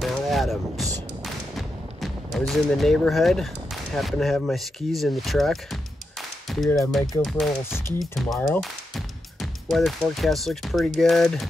Mount Adams. I was in the neighborhood, happened to have my skis in the truck. Figured I might go for a little ski tomorrow. Weather forecast looks pretty good.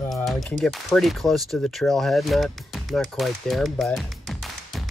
Uh, can get pretty close to the trailhead, not not quite there, but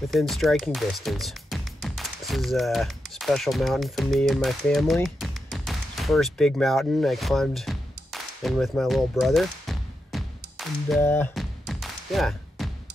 within striking distance. This is a special mountain for me and my family. First big mountain I climbed in with my little brother. And uh, yeah,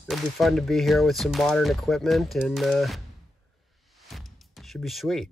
it'll be fun to be here with some modern equipment and uh, should be sweet.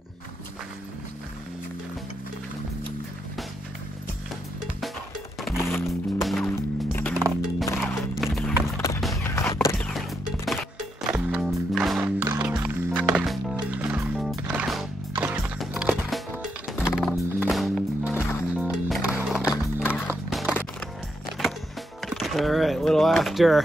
All right, a little after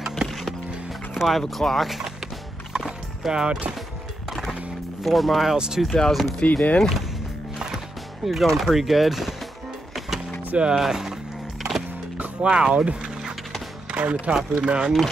five o'clock, about four miles, 2,000 feet in. You're going pretty good. It's a cloud on the top of the mountain.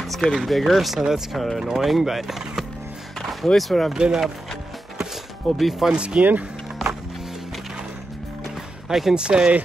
It's getting bigger, so that's kind of annoying, but at least when I've been up, will be fun skiing. I can say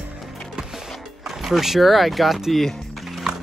for sure I got the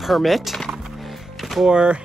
permit for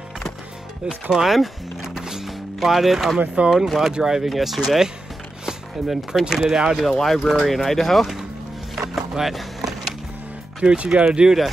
this climb. Bought it on my phone while driving yesterday and then printed it out at a library in Idaho. But do what you gotta do to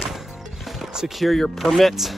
secure your permits.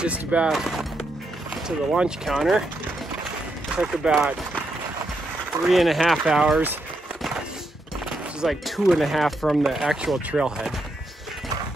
Just about to the lunch counter. Took about three and a half hours, which is like two and a half from the actual trailhead.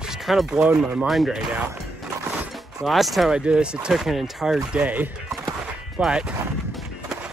Just kind of blowing my mind right now. The last time I did this, it took an entire day, but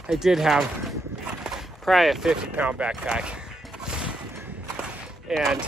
I did have probably a 50 pound backpack. And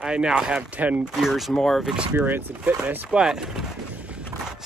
I now have 10 years more of experience in fitness, but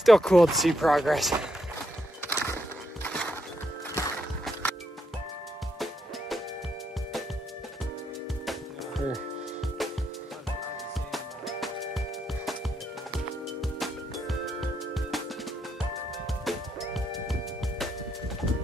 still cool to see progress.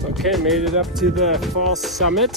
Okay, made it up to the false summit,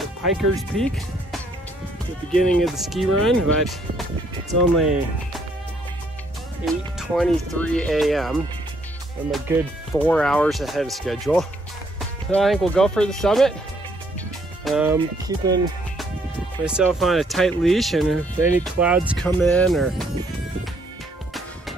the Piker's Peak, the beginning of the ski run, but it's only 8.23 a.m. I'm a good four hours ahead of schedule. So I think we'll go for the summit. Um, keeping myself on a tight leash and if any clouds come in or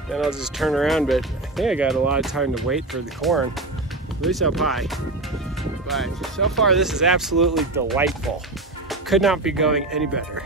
then I'll just turn around. But I think I got a lot of time to wait for the corn, at least up high. But so far this is absolutely delightful. Could not be going any better.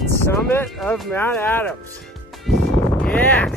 Summit of Mount Adams. Yeah,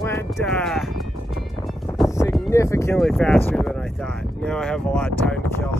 went uh, significantly faster than I thought. Now I have a lot of time to kill.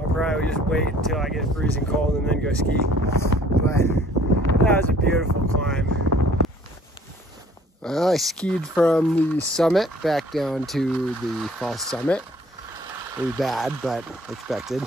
I'll probably just wait until I get freezing cold and then go ski. But that was a beautiful climb. Well, I skied from the summit back down to the false summit. Pretty bad, but expected.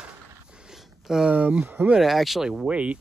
Um, I'm gonna actually wait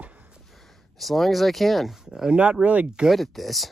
as long as I can. I'm not really good at this.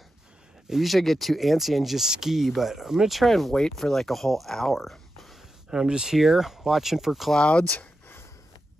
I usually get too antsy and just ski, but I'm gonna try and wait for like a whole hour. And I'm just here watching for clouds.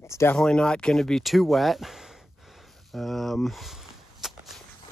It's definitely not gonna be too wet. Um,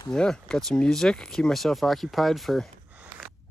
yeah, got some music, keep myself occupied for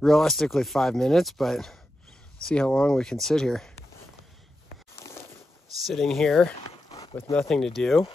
realistically five minutes, but see how long we can sit here. Sitting here with nothing to do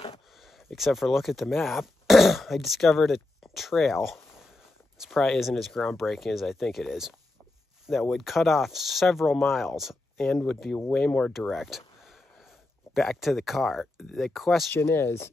except for look at the map, I discovered a trail. This probably isn't as groundbreaking as I think it is. That would cut off several miles and would be way more direct. Back to the car. The question is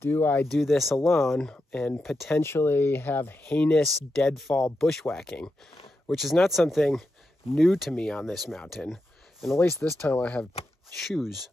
do I do this alone and potentially have heinous deadfall bushwhacking, which is not something new to me on this mountain. And at least this time I have shoes.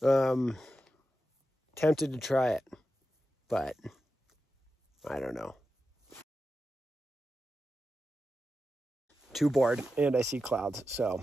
Um, tempted to try it, but I don't know. Too bored, and I see clouds, so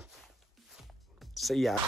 so yeah.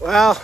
Well,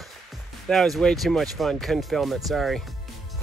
that was way too much fun. Couldn't film it, sorry.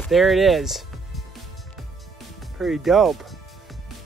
There it is. Pretty dope.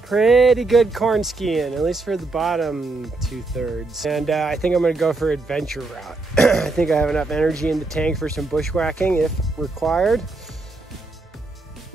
Pretty good corn skiing, at least for the bottom two thirds. And uh, I think I'm gonna go for adventure route. I think I have enough energy in the tank for some bushwhacking if required.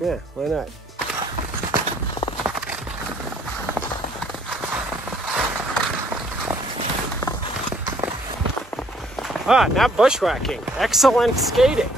Yeah, why not? Ah, not bushwhacking. Excellent skating.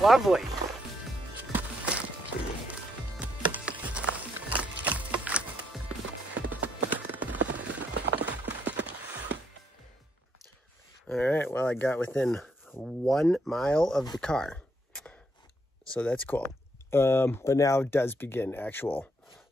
Lovely. Well, I got within one mile of the car. So that's cool. Um, but now it does begin actual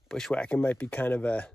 bushwhacking. Might be kind of a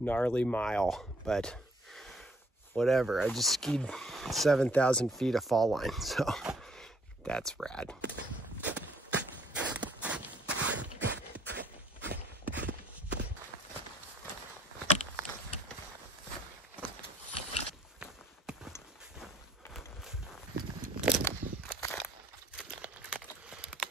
gnarly mile, but whatever. I just skied 7,000 feet of fall line, so that's rad.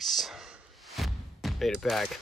Nice. Made it back.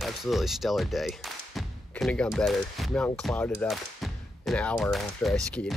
Absolutely stellar day. Couldn't have gone better. Mountain clouded up an hour after I skied.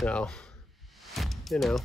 So, you know,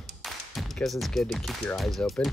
I guess it's good to keep your eyes open.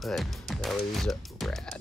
But that was rad.